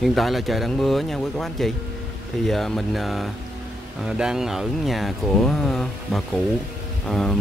hiện tại là trời đang mưa nha quý cô anh chị. Thì à, mình à, à, đang ở nhà của à, bà cụ à,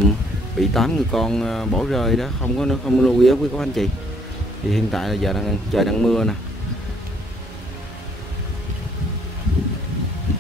bị tám người con à, bỏ rơi đó không có nó không nuôi á quý cô anh chị. Thì hiện tại là giờ đang trời đang mưa nè.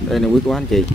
Đây là quý cô anh chị.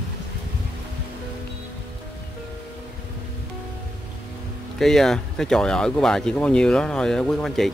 Cái à, cái chòi ở của bà chỉ có bao nhiêu đó thôi quý cô anh chị.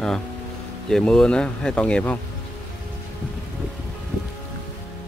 À, trời mưa nữa thấy tội nghiệp không?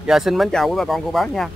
Dạ xin mến chào quý bà con cô bác nha.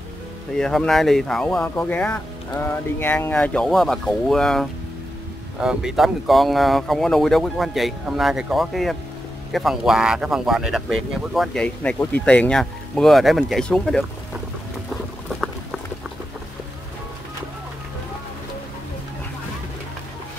Thì à, hôm nay thì Thảo à, có ghé à, đi ngang chỗ bà cụ bị tám người con không có nuôi đó quý cô anh chị. Hôm nay thì có cái cái phần quà, cái phần quà này đặc biệt nha quý cô anh chị Này của chị Tiền nha. Mưa để mình chạy xuống mới được.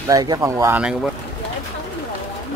Đây cái phần quà này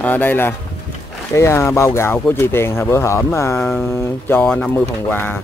à, Đây là cái bao gạo của chị Tiền hồi bữa hổm cho 50 phần quà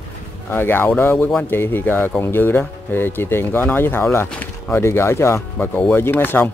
à, gạo đó quý cô anh chị thì à, còn dư đó. Thì chị Tiền có nói với Thảo là thôi đi gửi cho bà cụ ở dưới mé sông.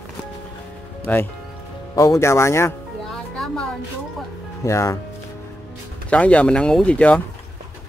Đây. Ô con chào bà nha. Dạ, cảm ơn chú. ạ. dạ. Sáng giờ mình ăn uống gì chưa?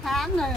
Sáng nấu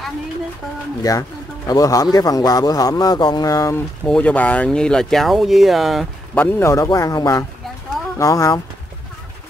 ăn nước cơm. dạ. À, bữa hổm cái phần quà bữa hổm á, con à, mua cho bà như là cháo với à, bánh đồ đó có ăn không bà? Dạ có, ngon không?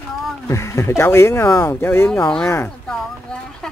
Ngon. cháo yến không? Cháo yến ngon Dạ, ha Còn ra,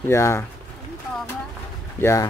dạ. Dạ.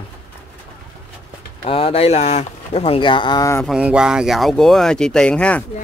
À, đây là cái phần gạo à, phần quà gạo của chị Tiền ha. Dạ,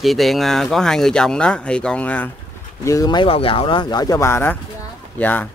Chị Tiền à, có hai người chồng đó thì còn à, dư mấy bao gạo đó gửi cho bà đó. dạ. Dạ.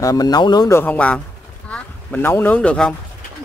À, mình nấu nướng được không bà? Hả? Mình nấu nướng được không?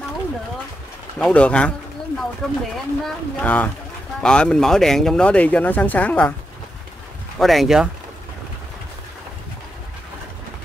Nấu được. Nấu được hả? Nồi trong điện đó. dạ. À. Bà ơi mình mở đèn trong đó đi cho nó sáng sáng bà. Có đèn chưa?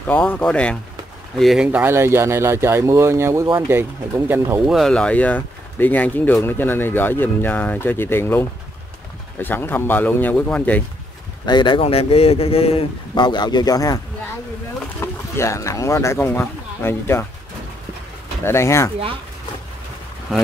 Có, có đèn. Thì hiện tại là giờ này là trời mưa nha quý cô anh chị. Thì cũng tranh thủ ờ, lợi ờ, đi ngang chuyến đường nữa cho nên gửi giùm ờ, cho chị Tiền luôn. Rồi sẵn thăm bà luôn nha quý cô anh chị. Đây để con đem cái cái cái bao gạo vô cho ha. Dạ, nặng quá để con này cho. Để đây ha. Dạ,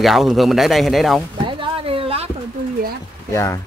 gạo thường thường mình để đây hay để đâu? để đó đi lát rồi tôi. Dạ.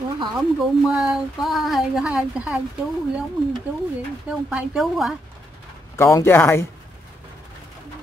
Bữa hổm cũng có hai, hai, hai chú giống như chú vậy. Chứ không phải chú hả? Con chứ ai?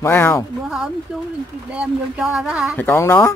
Phải không? Bữa hổm chú đem vô cho đó hả? Thì con đó.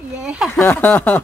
Dạ.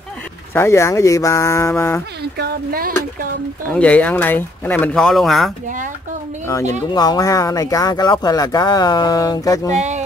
Sáng giờ ăn cái gì bà, bà ăn cơm đó ăn cơm tôm. ăn gì ăn này cái này mình kho luôn hả dạ có một miếng ờ, nhìn cá. cũng ngon quá ha cái này cá cá lóc hay là cá ờ, cá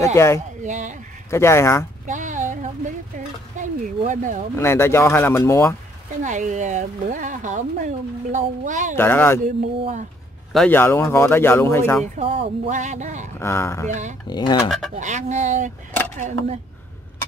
cá chê dạ cá chê hả cá ờ, không biết cái gì quên rồi cái này người ta cho hay là mình mua cái này ờ, bữa hổm lâu quá Trời đất ơi. đi mua. Tới giờ luôn hả kho tới giờ luôn hay sao? gì kho hôm qua đó. À dạ. vậy ha. Rồi ăn ờ,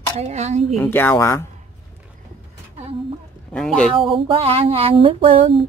hay ăn gì? Ăn chao hả? Ăn ăn gì? Tao không có ăn ăn nước tương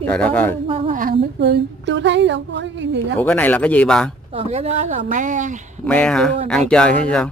Trời đất ơi. ăn nước tương chú thấy đâu có cái gì đâu. Ủa cái này là cái gì bà? Còn cái đó là me. Me hả? chua, ăn chơi hay sao?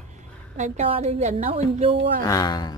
Ta cho đi dành nấu ăn chua. À.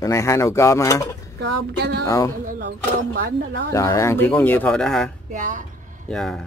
Cái này hai nồi cơm ha cơm cái đó là nồi cơm bển đó, đó trời ăn chỉ có nhiêu thôi đó ha. Dạ. Dạ.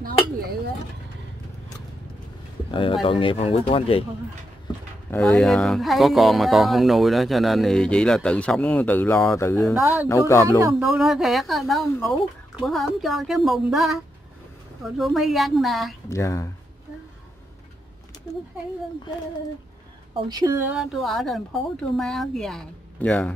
Nấu vậy đó. Ơi, tội nghiệp không quý cô anh chị rồi à, có con mà con không nuôi đó cho nên thì chỉ là tự sống tự lo tự đó nấu cơm luôn. không, tôi nói thiệt đó ngủ bữa hôm cho cái mùng đó. Rồi tôi mới găng nè. Dạ. Tôi thấy hồi xưa tôi ở thành phố tôi áo dài dạ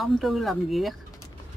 ông tôi làm việc.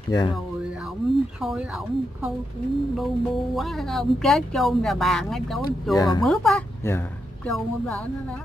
Dạ. Rồi ổng thôi ổng thôi cũng bu bu quá. Ông kế chôn nhà bạn ở chỗ chùa Dạ. mướp á. Dạ. Chôn ở đó đó đó.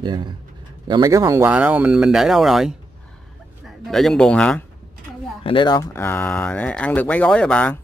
Dạ. Rồi mấy cái phần quà đó mình mình để đâu rồi? Để trong buồng hả? Hay để đâu? À để ăn được mấy gói rồi bà?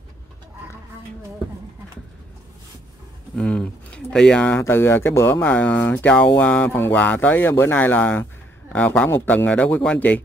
Ừ. thì à, từ cái bữa mà trao à, phần quà tới bữa nay là à, khoảng một tuần rồi đó quý cô anh chị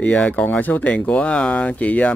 thì à, còn ở số tiền của à, chị à,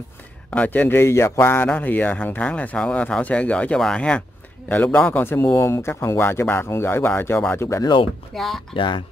à, Chenry và Khoa đó thì à, hàng tháng là Thảo, Thảo sẽ gửi cho bà ha. Và lúc đó con sẽ mua các phần quà cho bà con gửi bà cho bà chút đỉnh luôn. Dạ. Dạ.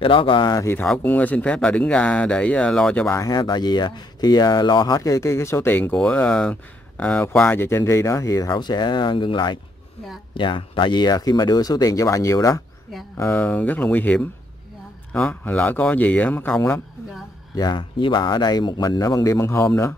Cái đó à, thì Thảo cũng xin phép bà đứng ra để à, lo cho bà ha. Tại vì à, khi à, lo hết cái cái, cái số tiền của à, à, Khoa và Chenry đó thì Thảo sẽ ngưng lại. Dạ. Dạ. Tại vì à, khi mà đưa số tiền cho bà nhiều đó dạ. ờ, rất là nguy hiểm. Dạ. Đó lỡ có gì mất công lắm. Dạ dạ với bà ở đây một mình nữa ban đêm ban hôm nữa.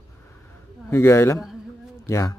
Ghê lắm. Dạ.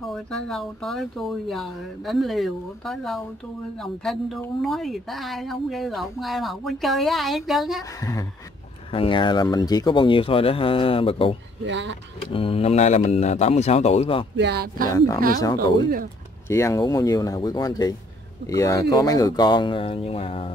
Thôi tới đâu tới tôi giờ đánh liều tới đâu tôi lòng thanh tôi không nói gì tới ai không gây lộn ai mà không có chơi với ai hết trơn á. Hàng ngày là mình chỉ có bao nhiêu thôi đó ha bà cụ. Dạ. Ừ, năm nay là mình à, 86 tuổi phải không? Dạ Dạ, 86, 86 tuổi. rồi. chỉ ăn uống bao nhiêu nào quý cô anh chị? Thì à, Có có mấy người con à, nhưng mà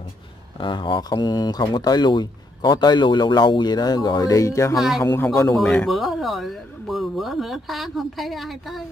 à, họ không không có tới lui có tới lui lâu lâu vậy đó rồi đi chứ không không không có nuôi 10 mẹ. bữa rồi 10 bữa nửa tháng không thấy ai tới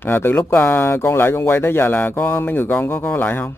à, từ lúc à, con lại con quay tới giờ là có mấy người con có có lại không?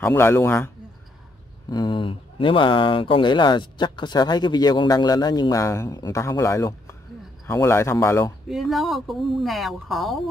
Không lại luôn hả? Ừ. nếu mà con nghĩ là chắc sẽ thấy cái video con đăng lên đó nhưng mà người ta không có lại luôn. Không có lại thăm bà luôn. Nó cũng nghèo khổ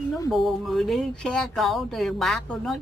nó buồn rồi đi xe cộ tiền bạc rồi nó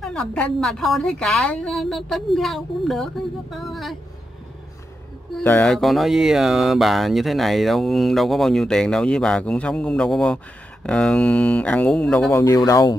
nó làm thinh mà thôi thấy kệ nó, nó tính sao cũng được hết con ơi trời ơi con nói với ờ, bà như thế này đâu đâu có bao nhiêu tiền đâu với bà cũng sống cũng đâu có bao ờ, ăn uống cũng đâu có bao nhiêu đâu.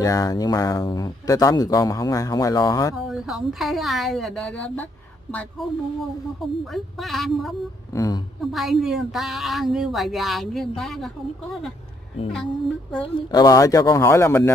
Dạ nhưng mà tới tám người con mà không ai không ai lo hết. Thôi không thấy ai là đời ra đất mà có mua không ít có ăn lắm. Ừ. không phải như người ta ăn như bà già như người ta là không có đâu. Ừ. ăn nước nước Ờ, bà ơi, cho con hỏi là mình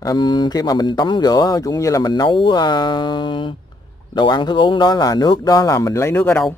ừm, khi mà mình tắm rửa cũng như là mình nấu ờ, đồ ăn thức uống đó là nước đó là mình lấy nước ở đâu?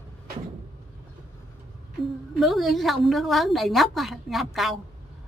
Nước cái sông nước lớn đầy nhóc à ngập cầu.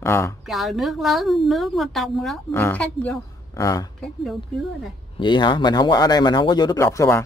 À. Trời nước lớn nước nó trong đó mới À. khách vô. À. Khách vô chứa này. Vậy hả? Mình không có ở đây mình không có vô nước lọc sao bà?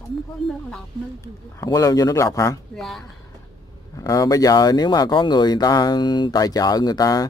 Không có nước lọc nữa không có vô nước lọc hả? Dạ. Ờ, bây giờ nếu mà có người, người ta tài trợ người ta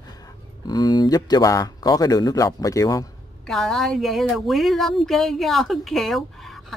ừm, giúp cho bà có cái đường nước lọc bà chịu không? Trời ơi vậy là quý lắm chứ cho kiệu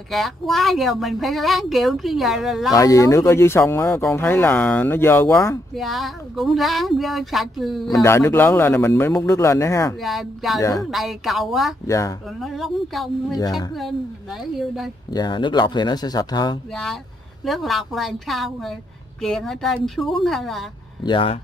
kẹt quá giờ mình phải ráng kiệu chứ giờ là lo tại vì lắm. nước ở dưới sông á con thấy là nó dơ quá. Dạ cũng ráng dơ sạch mình đợi nước lớn lên rồi mình mới múc nước lên đấy ha. Dạ chờ Dạ. nước đầy cầu á dạ. rồi nó lóng trong mới Dạ. lên để vô đây. Dạ nước lọc thì nó sẽ sạch hơn. Dạ nước lọc là làm sao rồi truyền ở trên xuống hay là dạ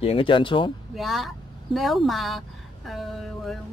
chuyện ở trên xuống. Dạ nếu mà ờ,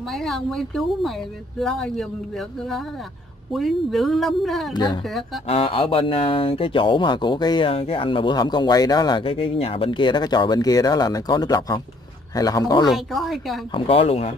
mấy ông mấy chú mà lo giùm được đó là quý dữ lắm đó Dạ. thiệt á. À, ở bên à, cái chỗ mà của cái à, cái anh mà bữa hổm con quay đó là cái cái nhà bên kia đó cái chòi bên kia đó là nó có nước lọc không? Hay là không có luôn? có không có luôn hả?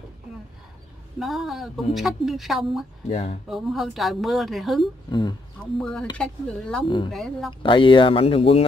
Nó cũng Ừ. sách đi sông á. Dạ. Cũng hôm trời mưa thì hứng. Ừ. không mưa thì sách rồi lóng Ừ. để lóc tại vì à, mạnh thường quân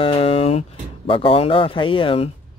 bà con đó thấy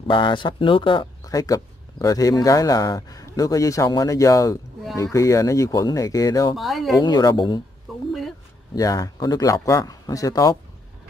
bà xách nước á thấy cực. Rồi thêm Dạ. cái là nước ở dưới sông á nó dơ. Dạ. nhiều khi nó vi khuẩn này kia đó bởi uống vô đau bụng cũng biết. Dạ có nước lọc á nó sẽ tốt.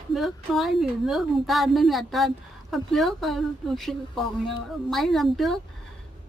Nước nói gì nước người ta nên là trên hôm trước ờ, tôi còn mấy năm trước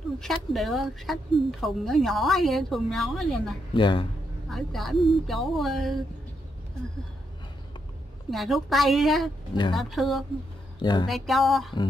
tôi xách được xách thùng nhỏ nhỏ vậy thùng nhỏ vậy nè. Dạ. Ở trên chỗ ờ, nhà thuốc tây á người Dạ. ta thương dạ. người ta cho. Ừ.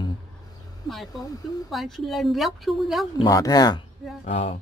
mà con chú phải lên dốc xuống dốc. Mệt ha Dạ. ờ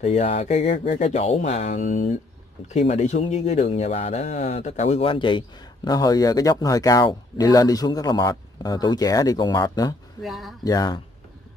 thì à, cái, cái cái cái chỗ mà khi mà đi xuống dưới cái đường nhà bà đó tất cả quý cô anh chị nó hơi cái dốc nó hơi cao đi Dạ. lên đi xuống rất là mệt. Ờ, tuổi trẻ đi còn mệt nữa. Dạ. Dạ.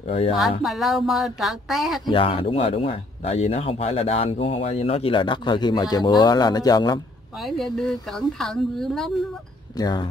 Rồi à, mệt mà lơ mơ trợt té dạ đúng rồi đúng rồi. Tại vì nó không phải là đan cũng không phải nó chỉ là đất thôi khi mà Dạ, trời mưa là nó trơn lắm. Phải đi đưa cẩn thận dữ lắm đó. dạ.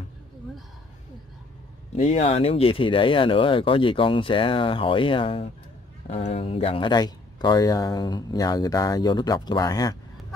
Nếu à, nếu gì thì để à, nữa rồi có gì con sẽ hỏi à, à, gần ở đây coi à, nhờ người ta vô nước lọc cho bà ha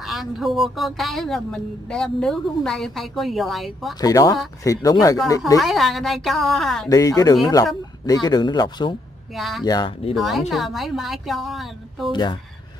ăn thua có cái là mình đem nước xuống đây phải có giỏi có thì đó á. thì đúng rồi đi đi là ta cho à. đi cái đường nước lọc, lắm. đi À, cái đường nước lọc xuống. Dạ. Dạ đi đường ống xuống. mấy bà cho tôi dạ.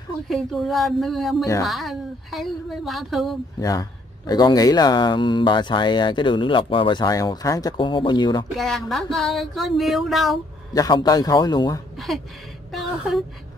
có khi tôi lên mấy Dạ. bà thấy mấy bà thương. Dạ. Thì con nghĩ là bà xài cái đường nước lọc mà bà xài một tháng chắc cũng không bao nhiêu đâu. Càng đó có, có nhiêu đâu. Chắc không tới khói luôn á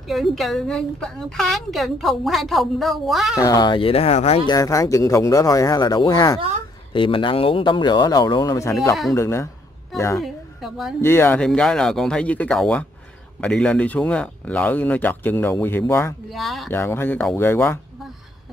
chừng chừng tháng chừng thùng hai thùng đâu quá. À, vậy đó ha tháng tháng chừng thùng đó thôi ha là đủ ha. đó. Thì mình ăn uống tắm rửa đồ luôn là mình xài nước lọc Dạ. cũng được nữa. Dạ. Với à, thêm cái là con thấy dưới cái cầu á mà đi lên đi xuống á lỡ nó chọt chân đồ nguy hiểm quá. Dạ. Dạ con thấy cái cầu ghê quá.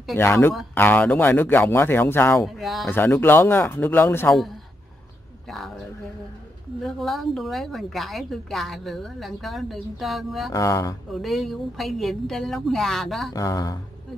Cái dạ nước á. à đúng rồi nước gồng á thì không sao. Dạ. mà sợ nước lớn á nước lớn nó sâu. Ơi, nước lớn tôi lấy bàn cải tôi cà rửa làm cho đừng trơn đó. À. Rồi đi cũng phải dịnh trên lóc nhà đó. À.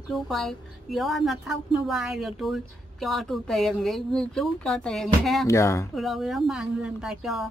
Chú quay gió nó thốc nó bay rồi tôi cho tôi tiền vậy như chú cho tiền ha. Dạ. Tôi đâu dám mang lên ta cho.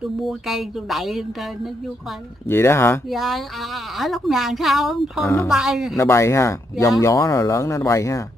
Tôi mua cây tôi đậy lên trên nó vô coi vậy đó hả? Dạ à, ở lóc nhà sao? Thôi À. nó bay. Nó bay ha. Dạ. dòng gió rồi lớn nó bay ha.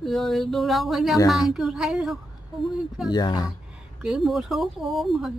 Rồi tôi đâu phải dám Dạ. mang tôi thấy đâu không biết sao Dạ. cả. Chỉ mua thuốc uống thôi.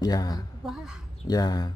Dạ. Quá. Dạ.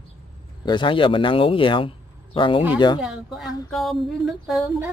Rồi sáng giờ mình ăn uống gì không? Có ăn uống gì Sáng chưa? giờ có ăn cơm với nước tương đó.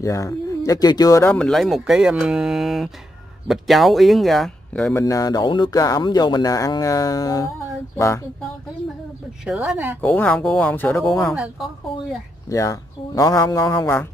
Dạ. Chắc chưa chưa đó mình lấy một cái um, bịch cháo yến ra. Rồi mình à, đổ nước à, ấm vô mình à, ăn có, bà. sữa nè. Có uống không có uống không sữa đó có uống không? là có khui à. Dạ. Khui, ngon không ngon không bà?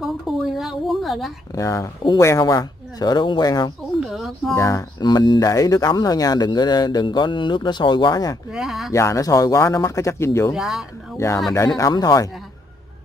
Có khui ra uống rồi đó. Dạ. Uống quen không bà sữa đó uống quen không? Uống được ngon. Dạ mình để nước ấm thôi nha đừng có đừng có nước nó sôi quá nha. Vậy hả? Dạ nó sôi quá nó mất cái chất dinh dưỡng. Dạ Dạ, mình để nước ấm thôi. Dạ.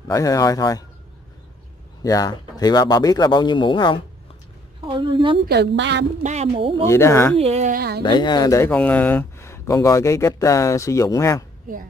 để hơi hơi thôi. Dạ thì bà bà biết là bao nhiêu muỗng không? Thôi nhắm chừng ba ba muỗng Vậy đó hả? à, để để con à, con coi cái cách à, sử dụng ha. Dạ.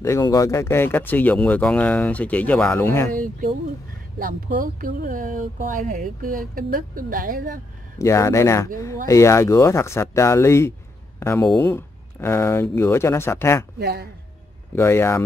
để con coi cái cái cách sử dụng rồi con à, sẽ chỉ cho bà luôn ha. Chú làm phước chú ờ, coi này cái cái đức để đó. Dạ Chú đây nè. thì à, rửa thật sạch à, ly à, muỗng à, rửa cho nó sạch ha. Dạ. Rồi à,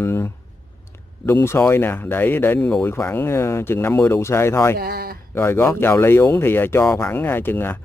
đun sôi nè để để nguội khoảng à, chừng 50 độ C thôi. Dạ. Rồi gót vào ly uống thì à, cho khoảng à, chừng à,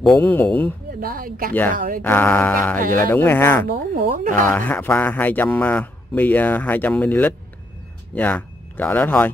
4 muỗng. Đó cắt Dạ. rồi, À, cắt vậy là đúng rồi ha. còn bốn muỗng đó. À, ha- pha 200 à, mi à, 200 ml. Dạ cỡ đó thôi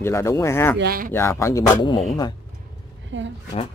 vậy là đúng rồi ha. Dạ. Dạ khoảng chừng ba bốn muỗng thôi. Dạ.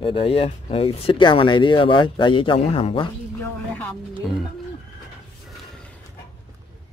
để, để à, xích ra ngoài này đi à, bà ơi tại vì trong nó hầm quá. Đây hầm dữ Ừ.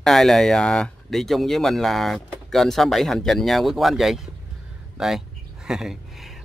ai là à, đi chung với mình là kênh 67 hành trình nha quý cô anh chị. Đây.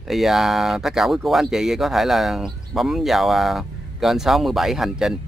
Thì à, tất cả quý cô anh chị có thể là bấm vào à, kênh 67 hành trình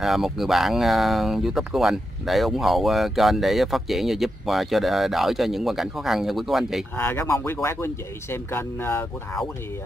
à, một người bạn à, YouTube của mình để ủng hộ à, kênh để phát triển và giúp và cho đỡ, đỡ cho những hoàn cảnh khó khăn nha quý cô anh chị À, rất mong quý cô bác quý anh chị xem kênh của Thảo thì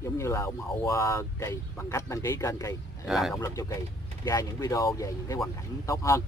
giống như là ủng hộ Kỳ bằng cách đăng ký kênh Kỳ để làm Dạ. động lực cho Kỳ ra những video về những cái hoàn cảnh tốt hơn.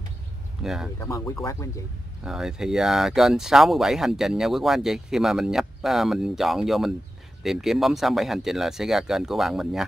Dạ. Thì cảm ơn quý cô bác quý anh chị. Rồi thì à, kênh 67 hành trình nha quý cô anh chị. Khi mà mình nhấp à, mình chọn vô mình tìm kiếm bấm 67 hành trình là sẽ ra kênh của bạn mình nha.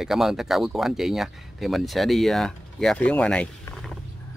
Thì cảm ơn tất cả quý cô bác anh chị nha. Thì mình sẽ đi à, ra phía ngoài này.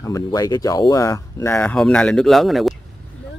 À, mình quay cái chỗ à, là hôm nay là nước lớn rồi này.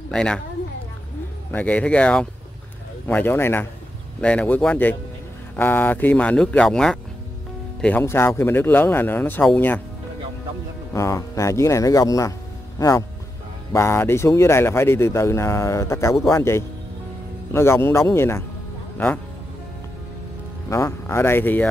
Đây nè. Này kìa thấy ghê không? Ngoài chỗ này nè. Đây nè quý cô anh chị. À, khi mà nước rồng á thì không sao, khi mà nước lớn là nó, nó sâu nha. à, nè dưới này nó gông nè. Thấy không? bà đi xuống dưới đây là phải đi từ từ nè tất cả quý cô anh chị nó gông đóng vậy nè đó đó ở đây thì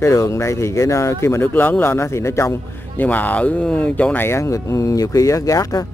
cái đường đây thì cái nó, khi mà nước lớn lên đó thì nó trong. Nhưng mà ở chỗ này á nhiều khi á, gác á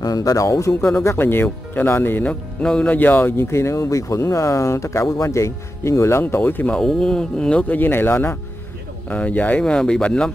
người ta đổ xuống có nó rất là nhiều. Cho nên thì nó nó nó dơ nhiều khi nó vi khuẩn ờ, tất cả quý anh chị. Với người lớn tuổi khi mà uống nước ở dưới này lên á ờ, dễ bị bệnh lắm.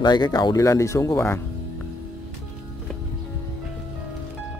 Đây cái cầu đi lên đi xuống của bà.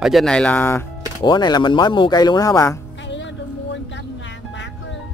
Ở trên này là ủa này là mình mới mua cây luôn đó hả bà?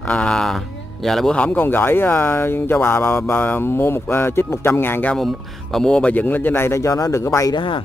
À dạ là bữa hổm con gửi ờ, cho bà, bà bà mua một uh, chích 100 ngàn ra mà bà mua bà dựng lên trên đây để cho nó đừng có bay đó ha.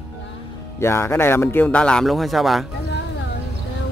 Dạ cái này là mình kêu người ta làm luôn hay sao bà? Cái đó là kêu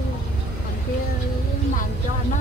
còn kia cái màn cho nó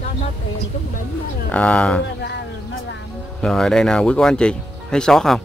cho nó tiền chút đỉnh nó rồi À. đưa ra rồi nó làm. Rồi đây nè quý cô anh chị thấy sót không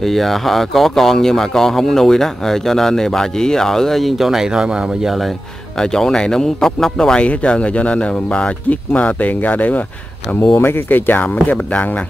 thì à, có con nhưng mà con không nuôi đó. Rồi cho nên thì bà chỉ ở chỗ này thôi mà bây giờ là à, chỗ này nó muốn tóc nóc nó bay hết trơn rồi cho nên là bà chiết mà tiền ra để mà à, mua mấy cái cây tràm mấy cái bạch đàn nè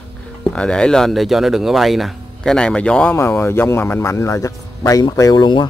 à, để lên để cho nó đừng có bay nè. Cái này mà gió mà, dông mà mạnh mạnh là chắc bay mất tiêu luôn quá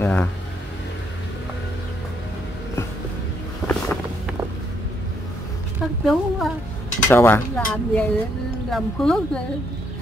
dạ. Các chú á, sao bà? Làm về làm phước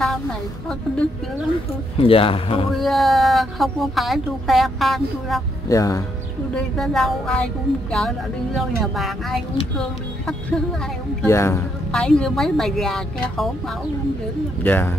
sau này? Có cái đức dữ lắm tôi dạ. tôi ờ, không có phải tôi khoe khoang tôi đâu. Dạ. Tôi đi tới đâu ai cũng chợ là đi vô nhà bạn ai cũng thương đi khắp xứ ai cũng thương Dạ. phải như mấy bà già kia hổ mẫu không dữ lắm. dạ.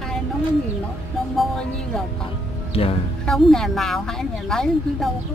Ai nói gì nó nó môi như là phật. Dạ. Sống nhà nào hay nhà nấy chứ đâu có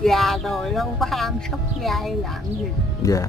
già rồi đâu có ham sóc gai làm gì. Dạ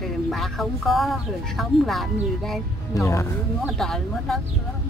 tiền bạc không có rồi sống làm gì đây ngồi Dạ. ngó trời ngó đất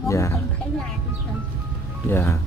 ngó Dạ. không thấy ai dạ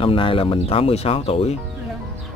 năm nay là mình 86 tuổi Dạ.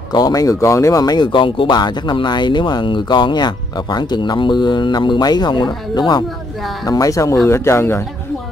có mấy người con nếu mà mấy người con của bà chắc năm nay nếu mà người con nha là khoảng chừng 50 50 mấy không đó Dạ, đúng không đó, dạ. năm mấy 60 hết trơn rồi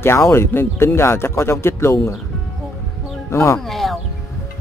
cháu thì tính- ra chắc có cháu chích luôn rồi Đúng nó không? nghèo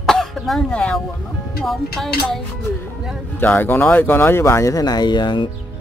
nó nghèo rồi nó cũng đây trời con nói con nói với bà như thế này à,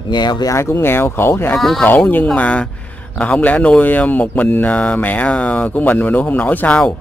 nghèo thì ai cũng nghèo khổ thì ai cũng À, khổ nhưng mà à, không lẽ nuôi một mình à, mẹ của mình mà nuôi không nổi sao?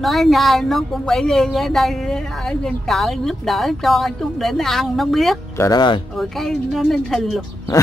Nói ngay nó cũng phải đi ở đây ở trên chợ giúp đỡ cho chút để nó ăn nó biết. Trời đất ơi. Rồi cái nó nó thình luôn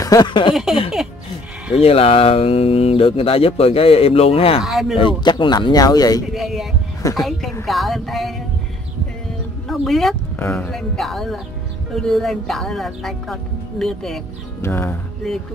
kiểu như là được người ta giúp rồi cái im luôn ha. Ai Rồi luôn. chắc nó nạnh nhau cái gì? Thì đây vậy. thấy trên chợ ờ, nó biết. À, lên chợ là tôi đưa lên chợ là người ta cho đưa tiền. À.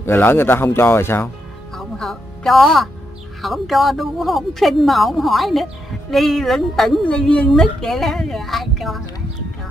rồi lỡ người ta không cho rồi sao? Không không cho. Không cho tôi cũng không xin mà không hỏi nữa. Đi lững tững đi như nít vậy đó rồi ai cho là cho.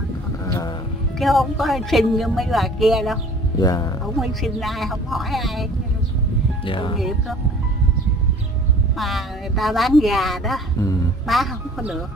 À, chứ không có xin cho mấy bà kia đâu. Dạ. Không có xin ai không hỏi ai. Dạ. Nghiệp lắm. Mà người ta bán gà đó ừ, bán không có được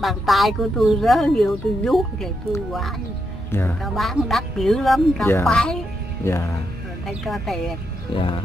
bàn tay của tôi rớ vô tôi vuốt thì tôi quả dạ. Ta bán đắt dữ lắm ta Dạ. khoái. Dạ. Ta cho tiền. Dạ.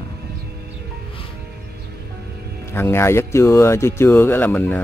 Hàng ngày giấc trưa trưa trưa cái là mình à,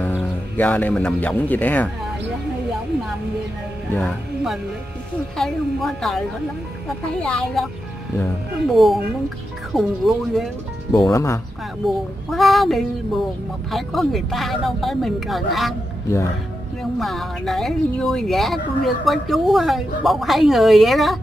ra đây mình nằm võng vậy đấy ha. À, giống như giống nằm vậy này Dạ. mình tôi thấy không có trời có lắm có thấy ai đâu. Dạ. Nó buồn muốn khùng luôn vậy. Buồn lắm ha mà buồn quá đi buồn mà phải có người ta đâu phải mình cần ăn. Dạ nhưng mà để vui vẻ cũng như có chú một hai người vậy đó.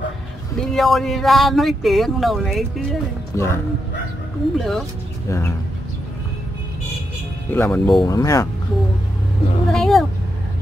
Đi vô đi ra nói chuyện đồ này chứ Dạ. cũng được. Dạ. Tức là mình buồn lắm ha. Buồn. Không thấy đâu.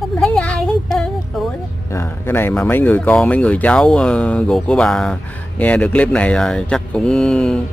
Không thấy ai hết trơn tuổi Dạ, cái này mà mấy người con mấy người cháu ờ, ruột của bà nghe được clip này là chắc cũng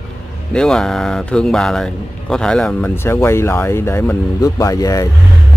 nếu mà thương bà là có thể là mình sẽ quay lại để mình rước bà về.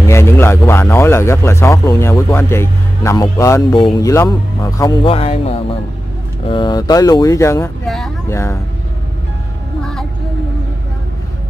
Nghe những lời của bà nói là rất là xót luôn nha quý cô anh chị. Nằm một bên buồn dữ lắm mà không có ai mà mà ờ, tới lui hết trơn á. Dạ. Dạ.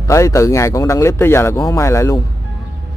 Tới từ ngày con đăng clip tới giờ là cũng không ai lại luôn.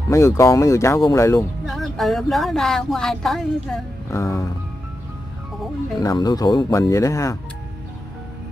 Mấy người con mấy người cháu cũng lại luôn. Đó, từ đó ra ai tới à, nằm thui thủi một mình vậy đó ha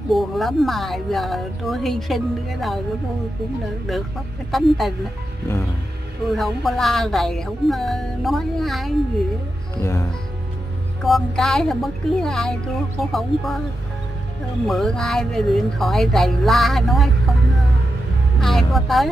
buồn lắm mà giờ tôi hy sinh cái đời của tôi cũng được được lắm cái tánh tình á. à, tôi không có la rầy không nói với ai gì hết. dạ con cái hay bất cứ ai tôi cũng không có mượn ai về điện thoại rầy la nói không ai có tới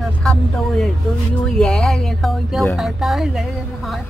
ờ, thăm tôi thì tôi vui vẻ vậy thôi chứ không Dạ. phải tới để hỏi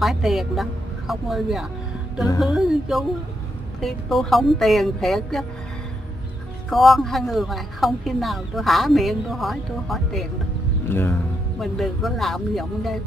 hỏi tiền đâu không bao giờ tôi Dạ. hứa với chú thì tôi không tiền thiệt chứ. Con hay người ngoài không khi nào tôi hả miệng tôi hỏi tôi hỏi tiền. Đâu dạ. Mình đừng có làm giọng đây.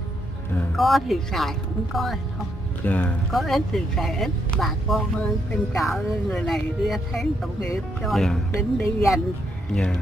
Dạ. Có thì xài không có thì không. Dạ. Có ít thì xài ít. Bà con ơi trên chợ người này đi thấy tội nghiệp cho Dạ. đến để dành. Dạ.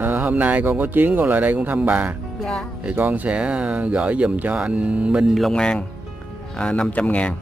À, hôm nay con có chuyến con lại đây con thăm bà. Ra thì con sẽ ờ, gửi dùm cho anh Minh Long An. À, 500 ngàn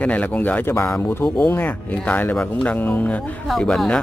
cái này là con gửi cho bà mua thuốc uống ha. Hiện tại là bà cũng đang ờ, bị bệnh rồi. đó.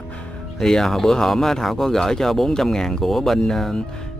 Thì à, hồi bữa hổm Thảo có gửi cho 400 ngàn của bên à,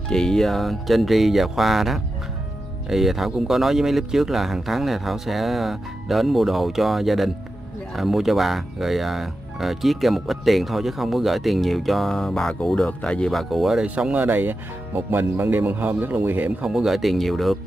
chị Trên Tri và Khoa đó. Thì Thảo cũng có nói với mấy clip trước là hàng tháng này Thảo sẽ đến mua đồ cho gia đình à, mua cho bà. Rồi à, à, chiết ra một ít tiền thôi chứ không có gửi tiền nhiều cho bà cụ được. Tại vì bà cụ ở đây sống ở đây một mình ban đêm ban hôm rất là nguy hiểm không có gửi tiền nhiều được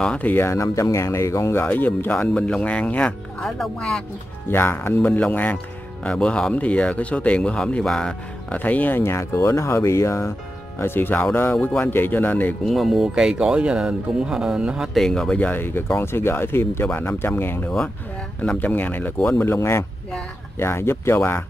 đó thì à, 500 ngàn này con gửi dùm cho anh Minh Long An nha ở Long An. Dạ anh Minh Long An. À, bữa hổm thì à, cái số tiền bữa hổm thì bà à, thấy nhà cửa nó hơi bị à, à, xịu xạo đó quý cô anh chị cho nên thì cũng à, mua cây cối cho nên cũng nó hết tiền rồi. Bây giờ thì con sẽ gửi thêm cho bà 500 ngàn nữa. Dạ. 500 ngàn này là của anh Minh Long An. Dạ. Và giúp cho bà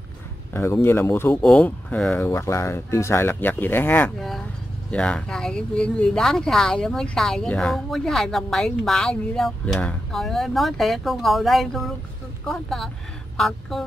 à, cũng như là mua thuốc uống à, hoặc là tiêu xài lặt vặt gì đấy ha. Dạ dạ. Xài cái chuyện gì đáng xài để mới xài cái Dạ. tôi không có xài tầm bậy bạ gì đâu. Dạ. Ơi, nói thiệt tôi ngồi đây tôi, tôi có Phật tôi,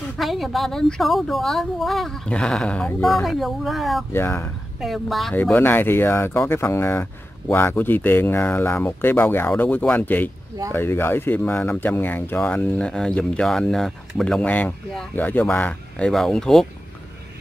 tôi thấy người ta đánh số tôi ớn quá. Không có dạ. cái vụ đó đâu. Dạ. Tiền bạc thì bữa nay thì à, có cái phần à, quà của chị Tiền à, là một cái bao gạo đó quý cô anh chị. Dạ, rồi gửi thêm à, 500 ngàn cho anh dùm cho anh Minh Long An. Dạ, gửi cho bà để bà uống thuốc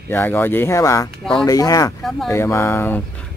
dạ rồi vậy ha bà dạ, con đi cảm- ha thì cô. mà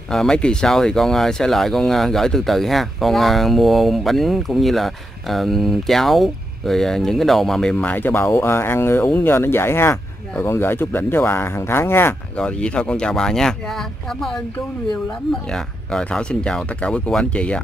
à, mấy kỳ sau thì con à, sẽ lại con à, gửi từ từ ha con Dạ. à, mua bánh cũng như là à, cháo rồi à, những cái đồ mà mềm mại cho bà à, ăn uống cho nó dễ ha dạ. rồi con gửi chút đỉnh cho bà hàng tháng ha rồi vậy thôi con chào bà nha dạ cảm ơn chú nhiều lắm ạ. dạ rồi thảo xin chào tất cả quý cô bác anh chị ạ